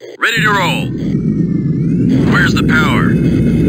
Ready to roll. Where's the power?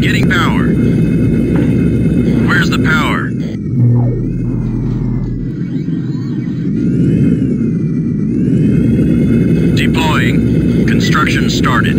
Getting power. Where's the power? Deploying. Construction started.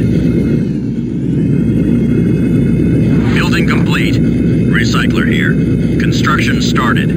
Building complete. Recycler here. Construction started.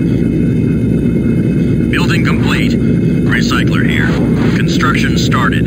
Building complete. Recycler here. Construction started.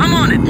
I'm on it.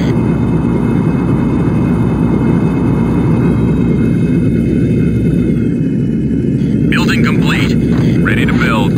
Building complete. Ready to build.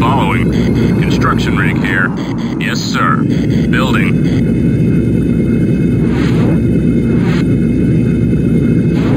Following. Construction rig here. Yes, sir. Building.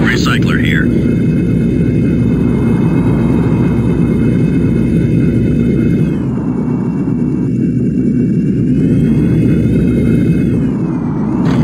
Recycler here.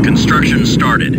Construction started.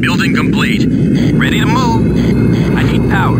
Building complete. Ready to move. I need power.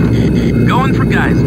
Going for Geyser.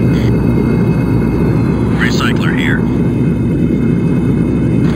Recycler here.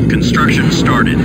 Construction started.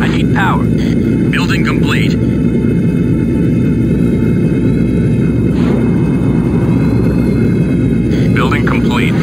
I need power. Building complete. Building complete.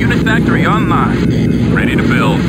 Unit factory online. Ready to build.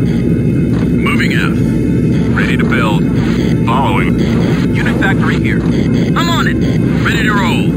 Moving out. Ready to build. Following. Unit factory here. I'm on it. Ready to roll.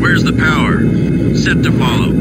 Where's the power? Set to follow.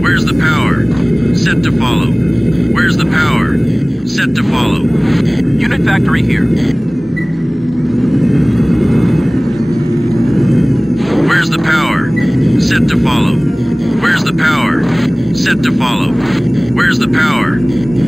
Where's the power? Set to follow. Where's the power? Set to follow. Unit factory here. Where's the power? Set to follow. Where's the power? Set to follow. Where's the power?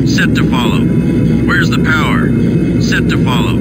Set to follow. Where's the power? Set to follow.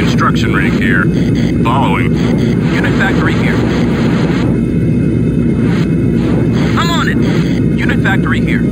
Construction rig here. Following. Unit factory here. I'm on it. Unit factory here.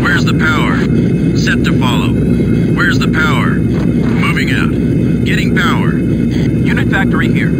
Where's the power? Set to follow. Where's the power? Moving out. Getting power. Unit factory here.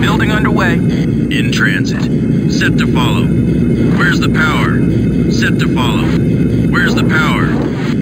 Building underway. In transit. Set to follow. Where's the power? Set to follow. Where's the power?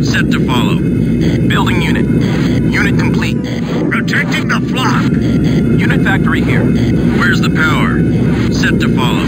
Set to follow. Building unit. Unit complete. Protecting the flock. Unit factory here. Where's the power? Set to follow.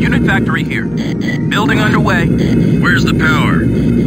Unit factory here. Building underway. Where's the power?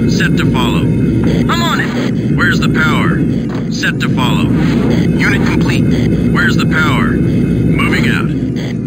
Set to follow. I'm on it. Where's the power? Set to follow. Unit complete. Where's the power? Moving out.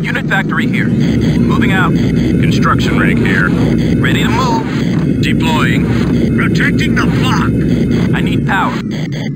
Unit factory here. Moving out. Construction rig here. Ready to move. Deploying. Protecting the flock. I need power.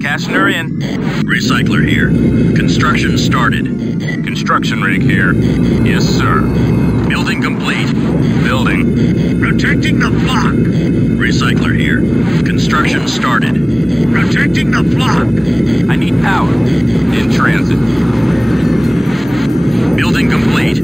Cashing her in. Recycler here. Construction started. Construction rig here. Yes, sir. Building complete. Building. Protecting the flock. Recycler here. Construction started. Protecting the flock. I need power. In transit. Building complete.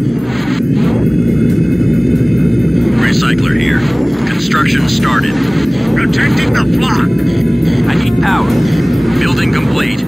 Recycler here. Construction started. Protecting the flock. I need power. Building complete.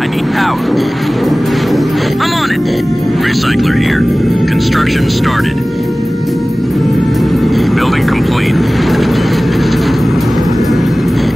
I need power. I'm on it. Recycler here. Construction started. Building complete.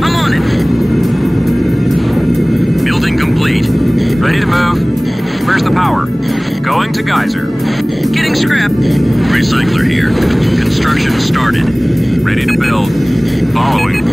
I'm on it. Building complete. Ready to move. Where's the power? Going to geyser. Getting scrap. Recycler here. Construction started. Ready to build. Following.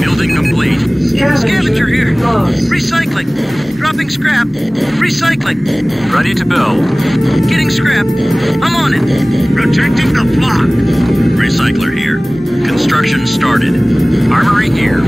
Building complete. Scavenger here. Recycling. Dropping scrap. Recycling. Ready to build. Getting scrap. I'm on it. Protecting the flock. Recycler here. Construction started. Armory here.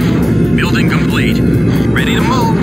Building complete. Ready to move.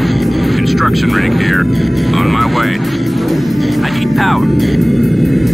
Construction rig here. On my way. I need power.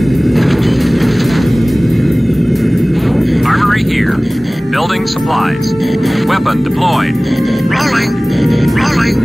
Armory here. Building supplies. Weapon deployed. Rolling. Rolling.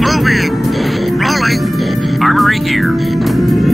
Moving. Rolling. Armory here.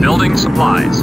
Building supplies.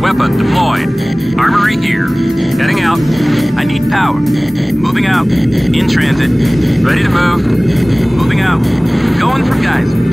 Weapon deployed. Armory here. Heading out. I need power. Moving out. In transit. Ready to move. Moving out. Going for Geyser.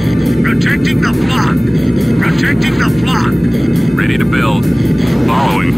Protecting the flock. Protecting the flock. Ready to build. Following.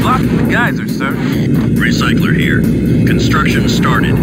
Blocking the geyser, sir. Recycler here. Construction started.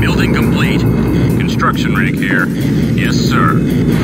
Building complete. Construction rig here. Yes, sir.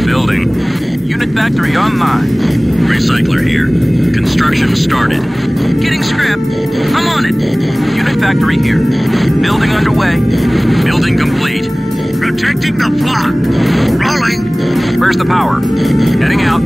Building. Unit factory online. Recycler here. Construction started. Getting scrap. I'm on it. Unit factory here. Building underway. Building complete. Protecting the flock. Rolling. Where's the power? Heading out.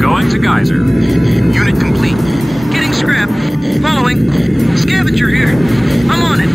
Going to geyser. Unit complete. Getting scrap. Following. Scavenger here. I'm on it.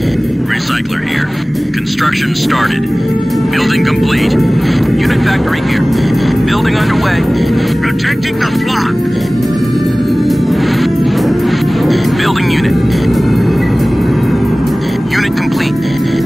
Recycler here. Construction started. Building complete. Unit factory here. Building underway. Protecting the flock. Building unit. Unit complete.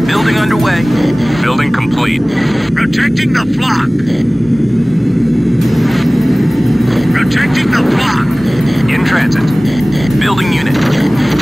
Building underway. Building complete. Protecting the flock. Protecting the flock. In transit. Building unit.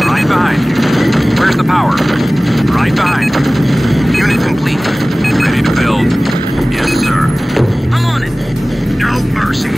Right behind you. Where's the power? Right behind you. Unit complete. Ready to build. Yes, sir. I'm on it. No mercy.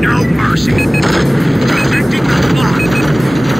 No mercy. Protecting the flock.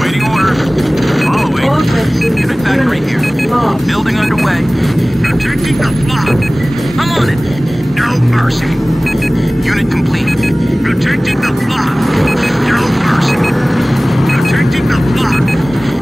Waiting orders. Following. Offensive Unit factory unit here. lost. Building underway. Protecting the flock. I'm on it. No mercy. Unit complete. Protecting the flock. No mercy. Protecting the flock.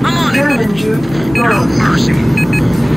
I'm on it. No mercy.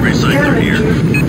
Recycler here.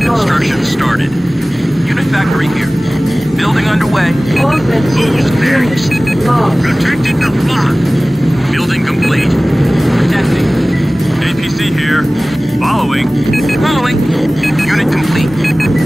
Construction started. Unit factory here. Building underway. Who's next? Protecting the flock. Building complete. Protecting. APC here. Following. Following. Unit complete.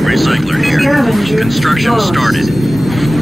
Recycler here. Construction started.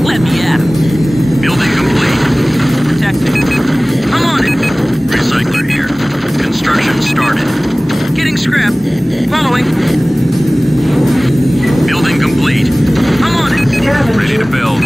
Let me at him. Building complete. Protecting. I'm on it. Recycler here. Construction started. Getting scrap. Following. Building complete. I'm on it. Ready to build.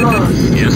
Yes,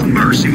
No mercy.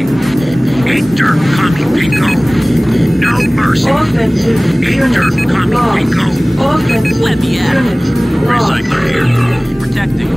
Eat dirt, commie pinko. No mercy. Offensive Eat unit dirt, commie lost. Offensive Let me at him. unit. Recycler here. Protecting.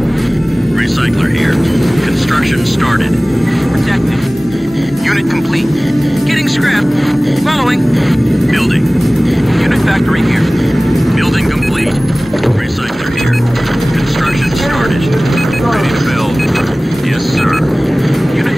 Recycler here. Construction started. Protecting. Unit complete. Getting scrap. Following. Building. Unit factory here. Building complete.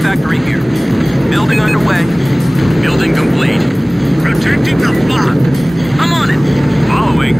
Factory here. Building underway. Building complete. Protecting the block. I'm on it. Following.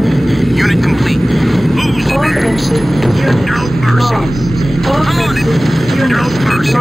Unit complete. Who's next? No mercy. lost. on it. No mercy.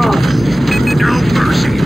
No mercy.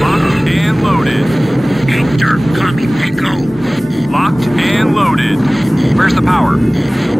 Locked and loaded. Dirt, commie pinko. Locked and loaded. Where's the power?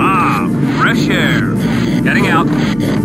Ah, fresh air. Heading out.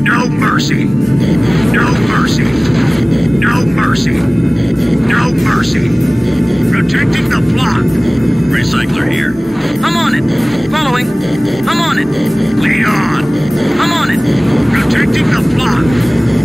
No mercy. No mercy. No mercy. No mercy. Protecting the flock. Recycler here. I'm on it. Following. I'm on it. Lead on. I'm on it. Protecting the flock.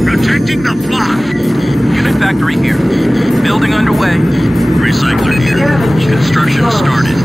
Protecting the flock. Unit factory here. Building underway. Recycler here. Construction started.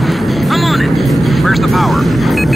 I'm on it. Where's the power?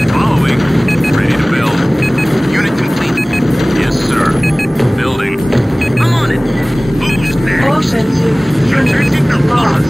Following. Ready to build. Next? Offensive Protecting the flock.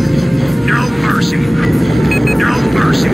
No mercy. No mercy.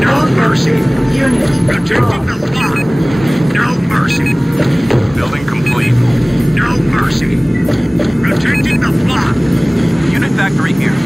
No mercy. Unit Protecting the flock. No mercy. Building complete. No mercy. Protecting the flock. Unit factory here.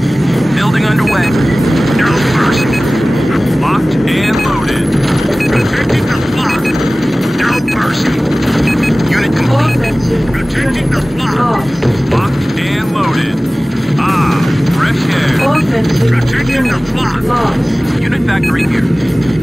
Building underway. Factory here.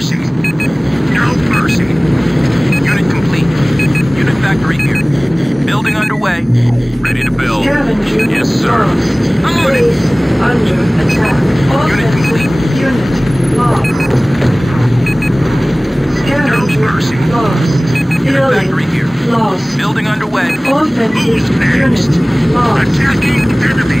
Offensive next? unit lost. Attacking enemy.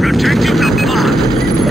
Protecting the flock.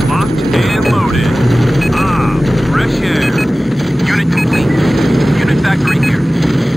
Locked and loaded. Ah, fresh air. Unit complete. Unit factory here.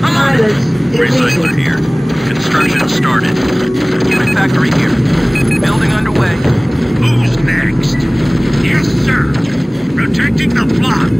I'm on it. Pilot Recycler depleted. here. Construction started. Unit factory here. Building underway. Who's next? Yes, sir. Protecting the flock.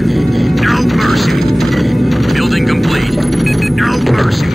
No mercy. Building complete. No mercy.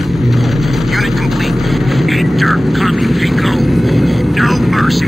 Unit complete. Dirt, commie pinko. No mercy.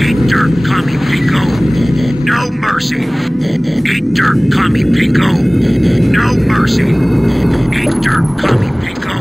Eat dirt, commie pinko. No mercy. Eat dirt, commie pinko. No mercy. Eat dirt, commie pinko.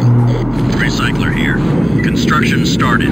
Recycler here. Construction started.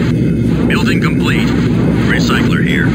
Building complete. Recycler here.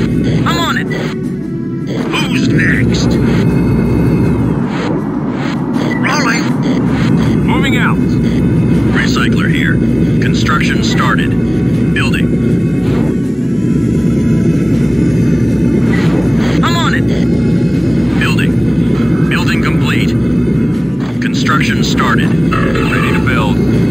I'm on it. Who's next? Mm-hmm.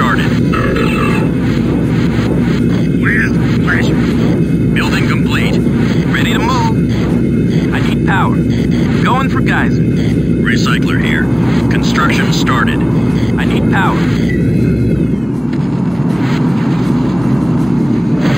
Started. With pleasure. Building complete. Ready to move. I need power. Going for geyser. Recycler here. Construction started. I need power.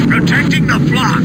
Protecting the flock.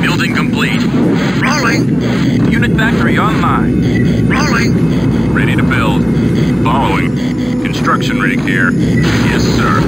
Building complete. Rolling. Unit factory online. Rolling. Ready to build. Following. Construction rig here. Yes, sir.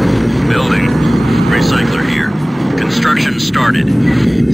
Building. Recycler here. Construction started.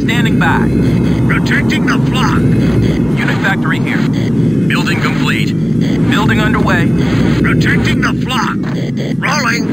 Standing by. Protecting the flock. Unit factory here. Building complete. Building underway. Protecting the flock. Rolling.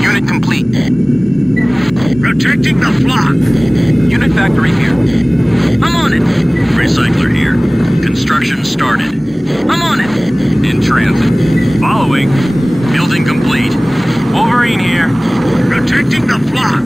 Unit complete. Protecting the flock. Unit factory here. I'm on it. Recycler here. Construction started. I'm on it. In transit. Following. Building complete. Wolverine here. Protecting the flock.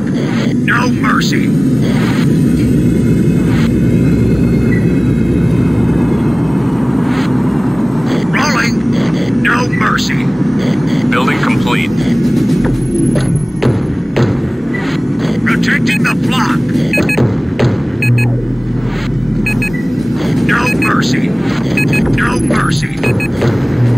No mercy.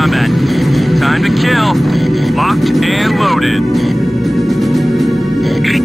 Combat. Time to kill. Locked and loaded.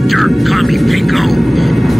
Dirt, commie pinko.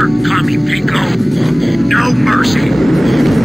Dirt, commie pinko. No mercy.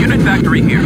Unit factory here.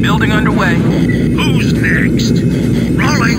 Building underway. Who's next? Rolling.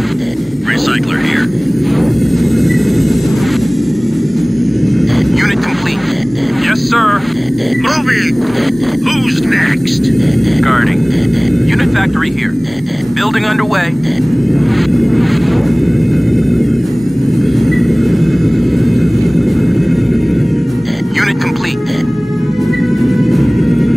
Recycler here. Unit complete. Yes, sir. Moving. Who's next? Guarding. Unit factory here. Building underway.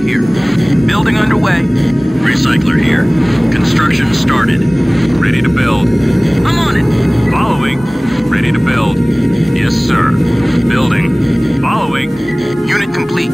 Here. Building underway. Recycler here. Construction started. Ready to build. I'm on it. Following. Ready to build. Yes, sir. Building. Following. Unit complete.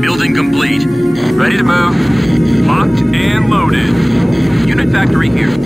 Building complete. Ready to move. Locked and loaded. Unit factory here.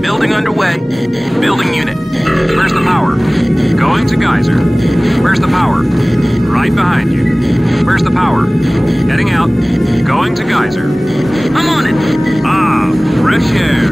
Building underway. Building unit. Where's the power? Going to geyser. Where's the power? Right behind you. Where's the power? Heading out. Going to geyser. I'm on it. Ah, fresh air.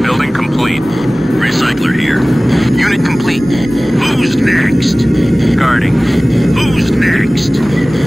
Building complete. Recycler here. Unit complete. Who's next? Guarding. Who's next?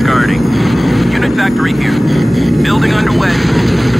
Guarding. Unit factory here. Building underway.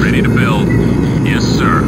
Ready to build. Sir.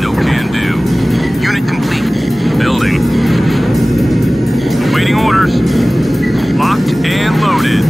No can do. Unit complete. Building. Waiting orders. Locked and loaded.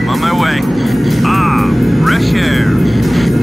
I'm on my way. Ah, fresh air.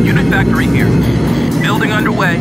Unit factory here. Building underway.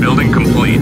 Building complete.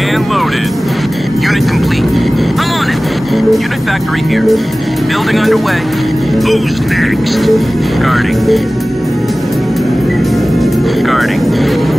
And loaded. Unit complete. I'm on it. Unit factory here. Building underway. Who's next? Guarding. Guarding.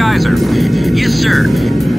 Geyser. Yes, sir.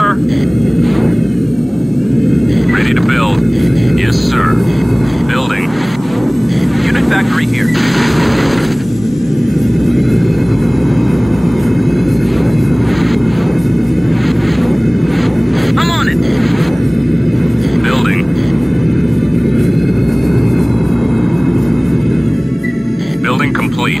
Building. Complete.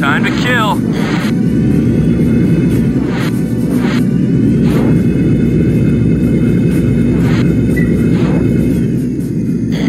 Time to kill.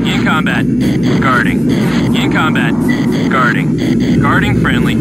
In combat. Guarding. In combat. Guarding. Guarding friendly.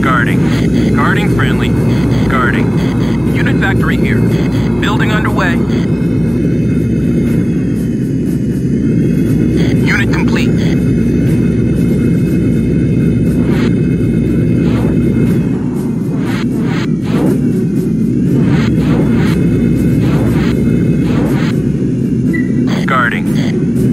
Guarding. Guarding friendly. Guarding. Unit factory here. Building underway.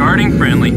Guarding friendly.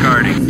Guarding.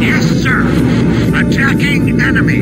Yes, sir. Attacking enemy.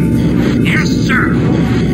Yes, sir.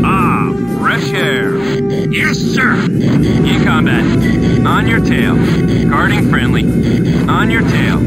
Ah, fresh air. Yes, sir. In combat. On your tail. Guarding friendly. On your tail.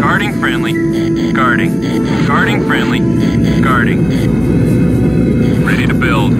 Guarding friendly. Guarding. Guarding friendly. Guarding. Ready to build.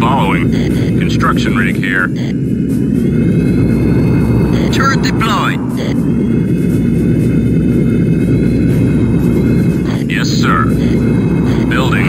Following. Construction rig here. Turret deployed. Yes, sir. Building.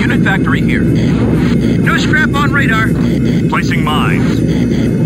Unit factory here. No scrap on radar. Placing mines.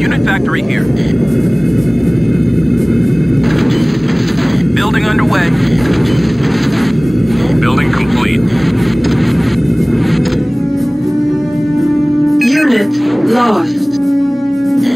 Unit factory here. Building underway. Building complete. Lost.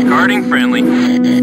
Guarding friendly.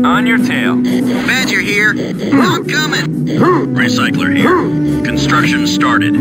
On your tail. Badger here. I'm coming. Recycler here. Construction started.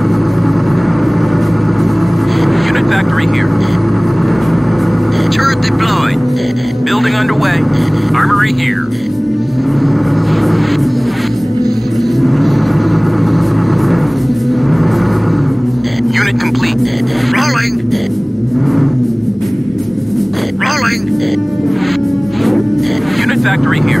Factory here.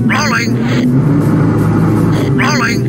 Rolling. Rolling.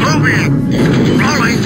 Moving. Rolling.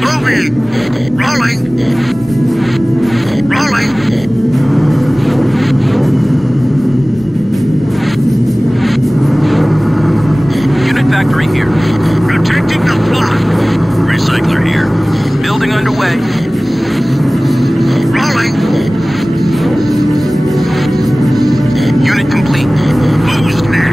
Moving. Rolling. Rolling.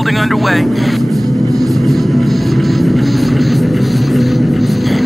Building underway.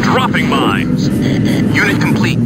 Dropping mines. Unit complete.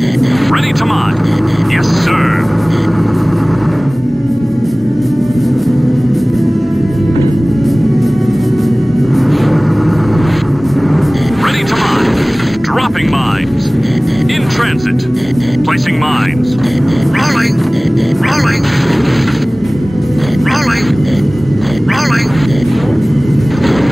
Ready to mine. Yes, sir.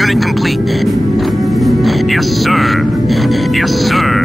Unit complete. Yes, sir. Yes, sir.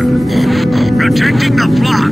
Protecting the flock.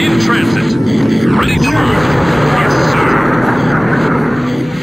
In transit. Ready to move. Yes, sir.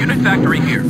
Unit factory here.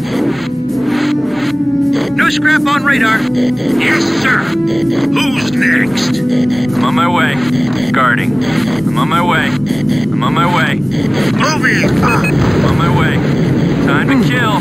No scrap on radar. Yes, sir. Who's next? I'm on my way. Guarding. I'm on my way. I'm on my way. Moving. I'm on my way. Time to kill.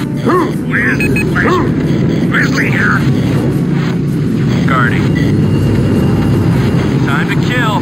Where's, where's. Guarding. Time to kill.